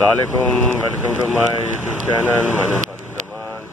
असलकुम welcome to my YouTube channel मैंने जमान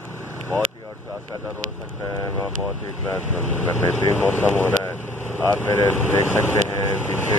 बहुत ही और पैदा हो सकते हैं वहाँ बहुत ही बेहतरीन मौसम हो रहा है। आप मेरे देख सकते हैं, पीछे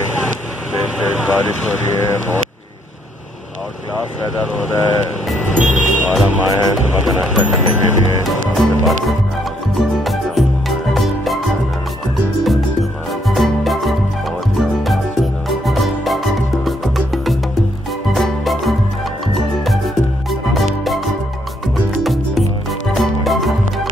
तेज बारिश हो रही है, बहुत ही और क्लास वेदर हो रहा है। और हम आए हैं सुबह का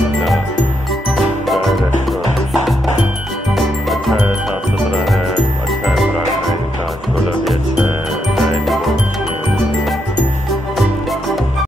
हाँ, रेस्टोरेंट